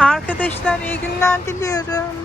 Arkadaşlar iyi günler diliyorum.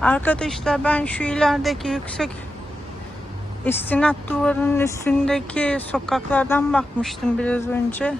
Arkadaşlar ben şu ilerideki yüksek istinat duvarının üstündeki sokaklardan bakmıştım biraz önce.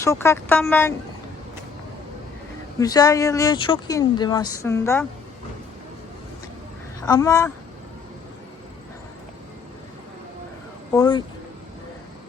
Sokaktan ben Güzel Yalı'ya çok indim aslında. Ama o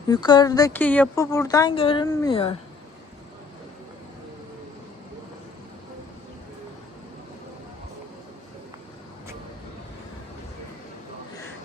yukarıdaki yapı buradan görünmüyor.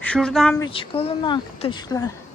Şuradan bir çıkalım arkadaşlar.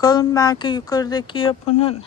Bakalım belki yukarıdaki yapının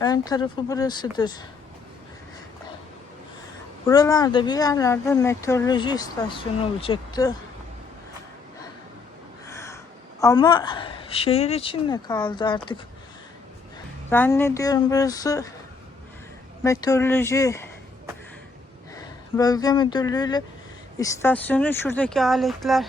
ön tarafı burasıdır. Buralarda bir yerlerde meteoroloji istasyonu olacaktı. Ama şehir içinde kaldı artık. Ben ne diyorum burası meteoroloji bölge müdürlüğüyle istasyonu şuradaki aletler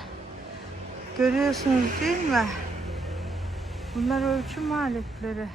görüyorsunuz değil mi? Bunlar ölçüm aletleri.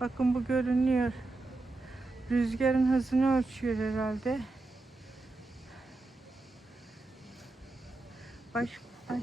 Bakın bu görünüyor. Rüzgarın hızını ölçüyor herhalde. Baş, ay,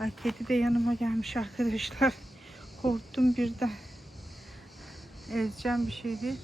ay kedi de yanıma gelmiş arkadaşlar. Korktum birden. Ezeceğim bir şey değil.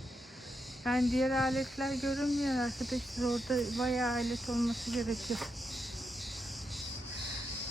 Yani diğer aletler görünmüyor arkadaşlar. Orada bayağı alet olması gerekiyor.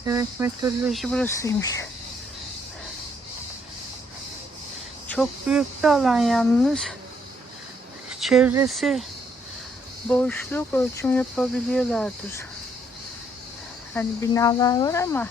Evet meteoroloji burasıymış. Çok büyük bir alan yalnız. Çevresi boşluk ölçüm yapabiliyorlardır. Hani binalar var ama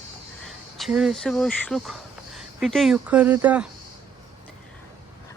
çevresi boşluk. Bir de yukarıda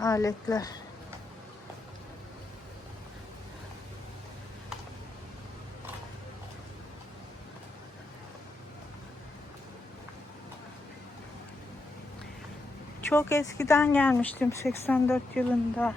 aletler. Çok eskiden gelmiştim 84 yılında.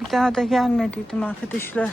Bir daha da gelmediydim arkadaşlar.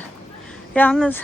Yalnız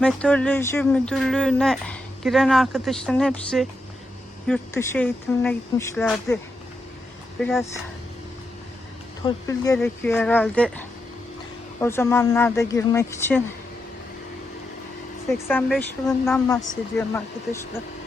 meteoroloji müdürlüğüne giren arkadaşların hepsi yurt dışı eğitimine gitmişlerdi. Biraz torpil gerekiyor herhalde. O zamanlarda girmek için. 85 yılından bahsediyorum arkadaşlar.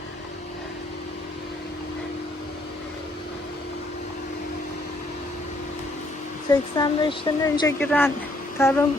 ...85'ten önce giren tarım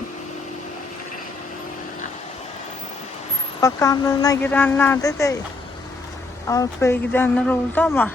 bakanlığına girenlerde de Avrupa'ya gidenler oldu ama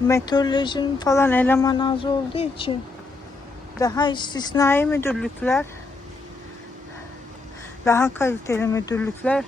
meteorolojinin falan eleman az olduğu için daha istisnai müdürlükler daha kaliteli müdürlükler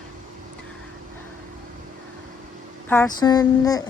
personelini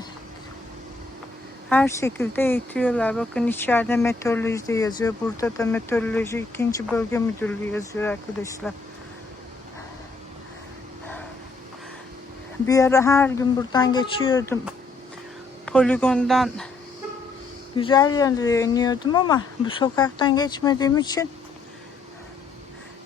her şekilde eğitiyorlar. Bakın içeride meteoroloji de yazıyor. Burada da meteoroloji ikinci bölge müdürlüğü yazıyor arkadaşlar. Bir ara her gün buradan geçiyordum. Poligondan güzel yerlere iniyordum ama bu sokaktan geçmediğim için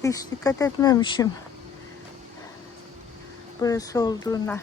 hiç dikkat etmemişim. Burası olduğuna.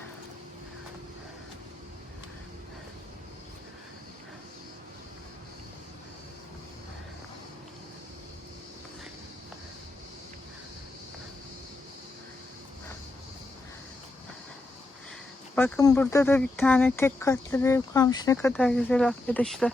Bakın burada da bir tane tek katlı bir ev kalmış. Ne kadar güzel arkadaşlar.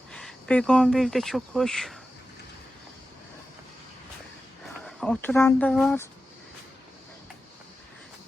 Begonvil de çok hoş. Oturan da var.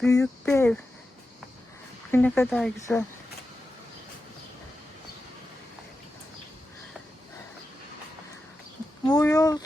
Büyük bir ev. Ne kadar güzel. Bu yol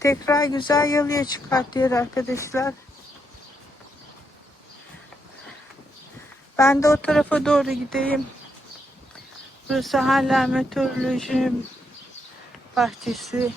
tekrar güzel yalıya çıkartıyor arkadaşlar. Ben de o tarafa doğru gideyim. Burası hala meteoroloji bahçesi.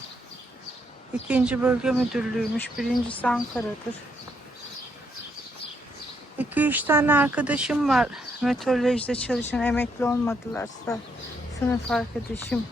İkinci bölge müdürlüğüymüş. Birincisi Ankara'dır. 2-3 tane arkadaşım var. Meteorolojide çalışan emekli olmadılarsa. Sınıf arkadaşım.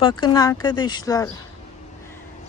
Bakın arkadaşlar.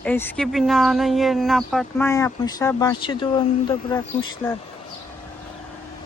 Eski binanın yerine apartman yapmışlar. Bahçe duvarını da bırakmışlar.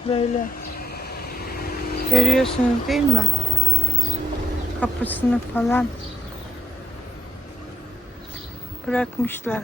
Böyle. Görüyorsunuz değil mi? Kapısını falan bırakmışlar.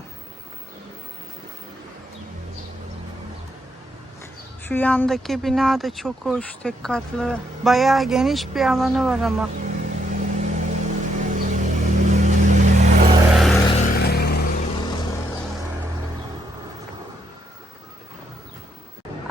Şu yandaki bina da çok hoş, tek katlı. Bayağı geniş bir alanı var ama.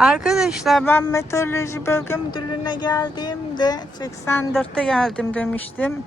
Arkadaşlar ben meteoroloji bölge müdürlüğüne geldiğimde 84'te geldim demiştim.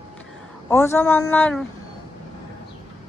O zamanlar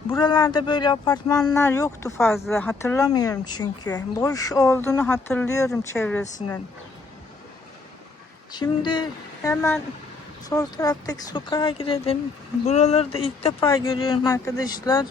buralarda böyle apartmanlar yoktu fazla. Hatırlamıyorum çünkü. Boş olduğunu hatırlıyorum çevresinin. Şimdi hemen sol taraftaki sokağa girelim. Buraları da ilk defa görüyorum arkadaşlar.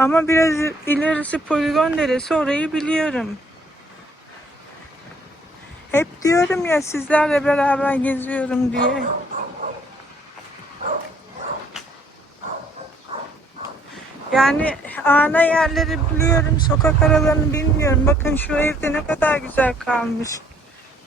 Ama biraz ilerisi poligon deresi orayı biliyorum. Hep diyorum ya sizlerle beraber geziyorum diye. Yani ana yerleri biliyorum, sokak aralarını bilmiyorum. Bakın şu evde ne kadar güzel kalmış.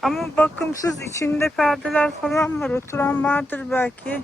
Ama bakımsız içinde perdeler falan var. Oturan vardır belki.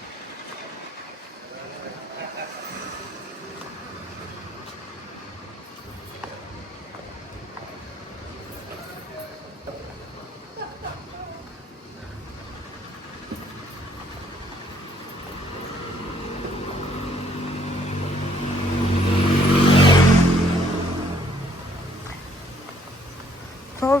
Sol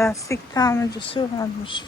Lastik tamircisi varmış.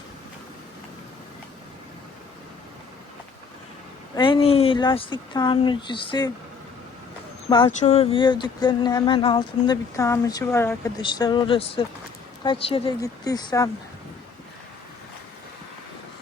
En iyi lastik tamircisi Balçova Viyadüklerinin hemen altında bir tamirci var arkadaşlar orası. Kaç yere gittiysem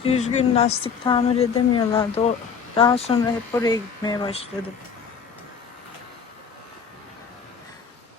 düzgün lastik tamir edemiyorlardı. Daha sonra hep oraya gitmeye başladım.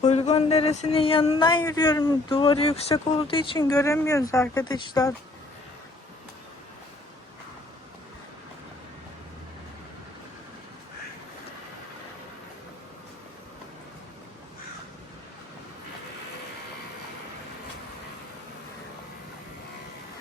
Poligon Deresi'nin yanından yürüyorum. Duvarı yüksek olduğu için göremiyoruz arkadaşlar.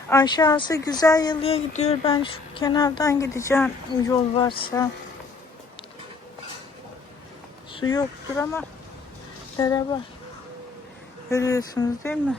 Aşağısı güzel yalıya gidiyor. Ben şu kenardan gideceğim yol varsa. Su yoktur ama dere var. Görüyorsunuz değil mi?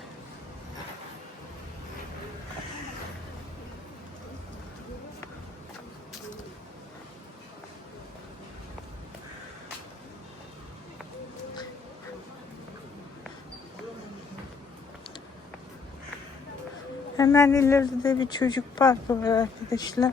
Hemen ileride de bir çocuk parkı var arkadaşlar.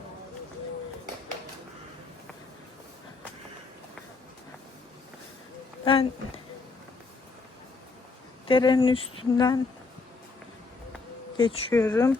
Ben derenin üstünden geçiyorum.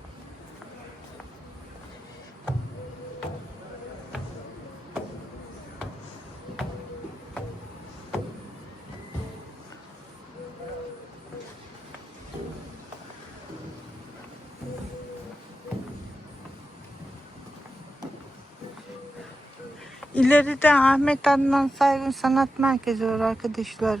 İleride Ahmet Adnan Saygın Sanat Merkezi var arkadaşlar.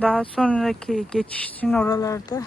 Daha sonraki geçişin oralarda.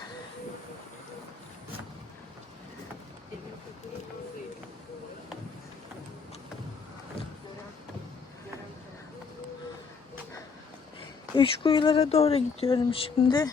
Üç kuyulara doğru gidiyorum şimdi.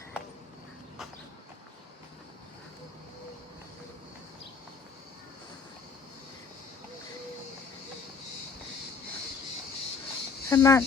Hemen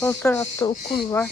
sol tarafta okul var.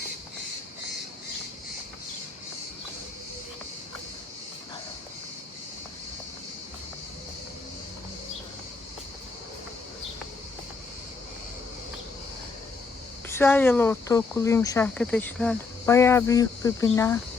Güzel yıl ortaokuluymuş arkadaşlar. Bayağı büyük bir bina.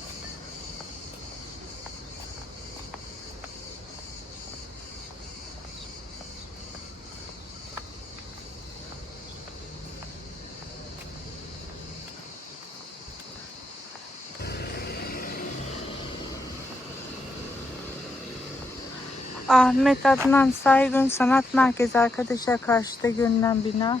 Ahmet Adnan Saygın Sanat Merkezi arkadaşlar karşıda görünen bina.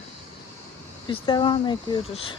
Biz devam ediyoruz.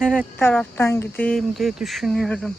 Nere taraftan gideyim diye düşünüyorum.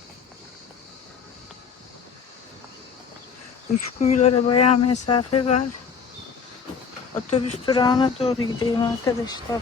Üç kuyulara bayağı mesafe var. Otobüs durağına doğru gideyim arkadaşlar.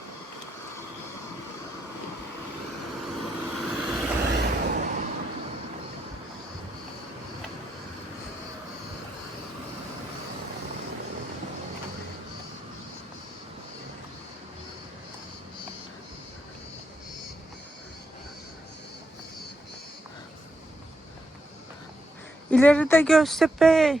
İleride Göztepe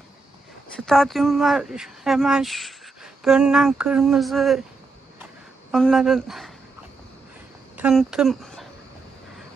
stadyum var. Hemen şu görünen kırmızı onların tanıtım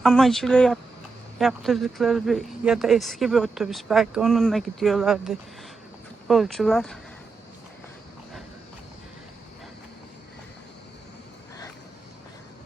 amacıyla yap, yaptırdıkları bir ya da eski bir otobüs belki onunla gidiyorlardı futbolcular.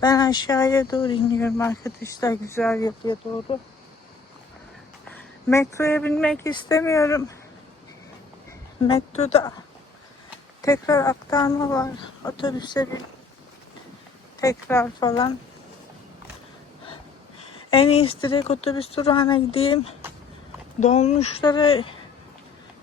Ben aşağıya doğru iniyorum arkadaşlar güzel yapıya doğru. Metroya binmek istemiyorum. Metroda tekrar aktarma var. Otobüse bin. Tekrar falan. En iyisi direkt otobüs durağına gideyim. Dolmuşlara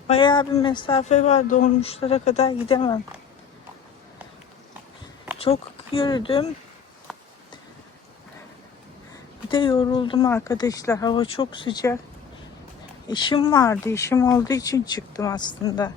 bayağı bir mesafe var. Dolmuşlara kadar gidemem. Çok yürüdüm. Bir de yoruldum arkadaşlar. Hava çok sıcak. İşim vardı. İşim olduğu için çıktım aslında.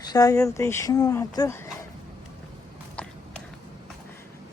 Güzel yılda işim vardı.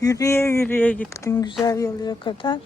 Yürüye yürüye gittim güzel yalıya kadar.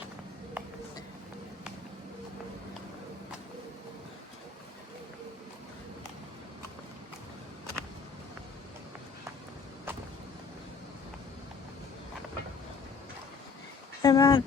Hemen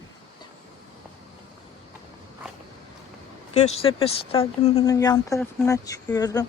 Göztepe Stadyumu'nun yan tarafına çıkıyorum.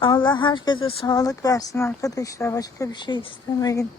Allah herkese sağlık versin arkadaşlar. Başka bir şey istemeyin.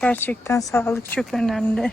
Gerçekten sağlık çok önemli.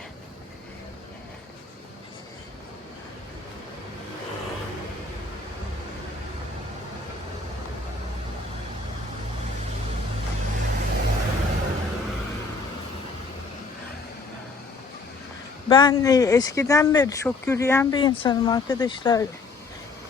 Ben e, eskiden beri çok yürüyen bir insanım arkadaşlar.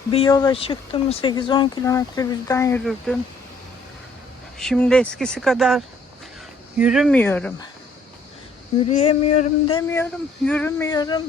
Bir yola çıktım mı 8-10 kilometre birden yürürdüm. Şimdi eskisi kadar yürümüyorum. Yürüyemiyorum demiyorum, yürümüyorum.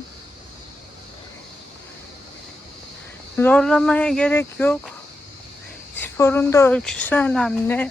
Zorlamaya gerek yok. Sporun da ölçüsü önemli.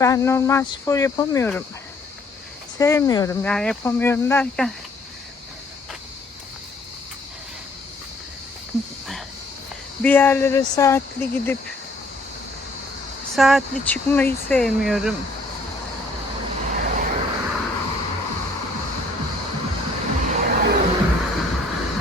Ben normal spor yapamıyorum. Sevmiyorum yani yapamıyorum derken bir yerlere saatli gidip saatli çıkmayı sevmiyorum.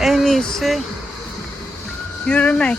En iyisi yürümek.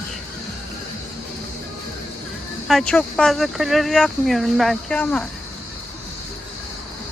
Ha çok fazla kalori yakmıyorum belki ama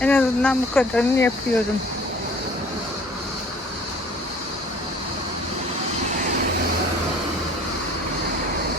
en azından bu kadarını yapıyorum.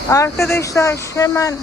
Arkadaşlar hemen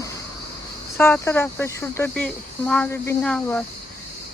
sağ tarafta şurada bir mavi bina var.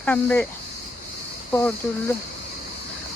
Pembe bordürlü.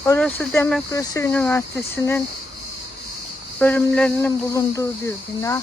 Orası Demokrasi Üniversitesi'nin bölümlerinin bulunduğu bir bina.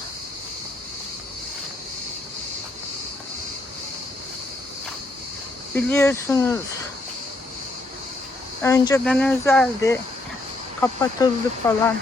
Biliyorsunuz önceden özeldi. Kapatıldı falan.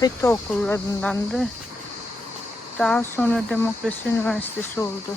FETÖ okullarındandı. Daha sonra Demokrasi Üniversitesi oldu.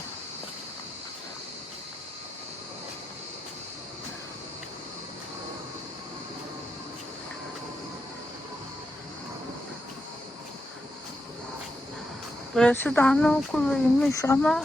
Burası da anaokuluymuş ama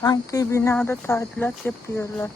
sanki binada tadilat yapıyorlar.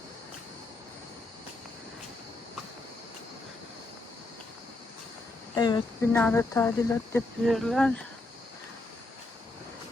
Evet binada tadilat yapıyorlar.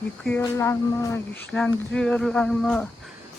Yıkıyorlar mı, güçlendiriyorlar mı?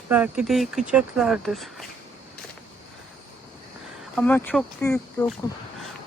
Belki de yıkacaklardır. Ama çok büyük bir okul.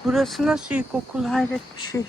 Burası nasıl ilkokul hayret bir şey.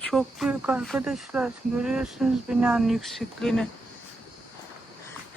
Çok büyük arkadaşlar. Görüyorsunuz binanın yüksekliğini.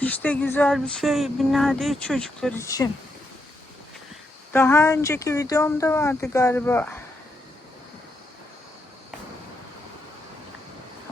Hiç de güzel bir şey bina değil çocuklar için. Daha önceki videomda vardı galiba.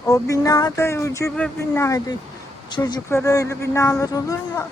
O bina da ucube binaydı. Çocuklara öyle binalar olur mu?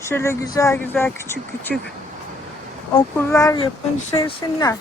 Şöyle güzel güzel küçük küçük okullar yapın sevsinler.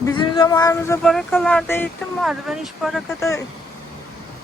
Bizim zamanımızda barakalarda eğitim vardı. Ben hiç barakada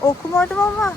okumadım ama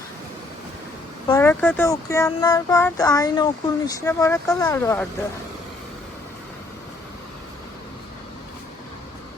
barakada okuyanlar vardı. Aynı okulun içinde barakalar vardı.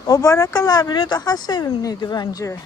O barakalar bile daha sevimliydi bence.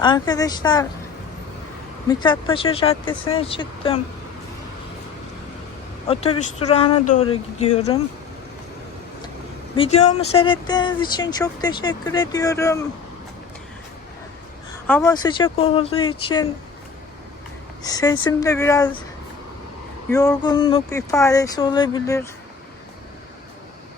Arkadaşlar Mithat Paşa Caddesi'ne çıktım. Otobüs durağına doğru gidiyorum. Videomu seyrettiğiniz için çok teşekkür ediyorum. Hava sıcak olduğu için sesimde biraz yorgunluk ifadesi olabilir.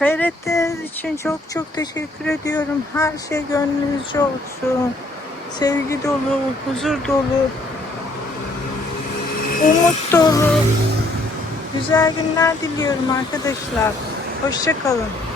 Seyrettiğiniz için çok çok teşekkür ediyorum. Her şey gönlünüzce olsun. Sevgi dolu, huzur dolu, umut dolu. Güzel günler diliyorum arkadaşlar. Hoşçakalın.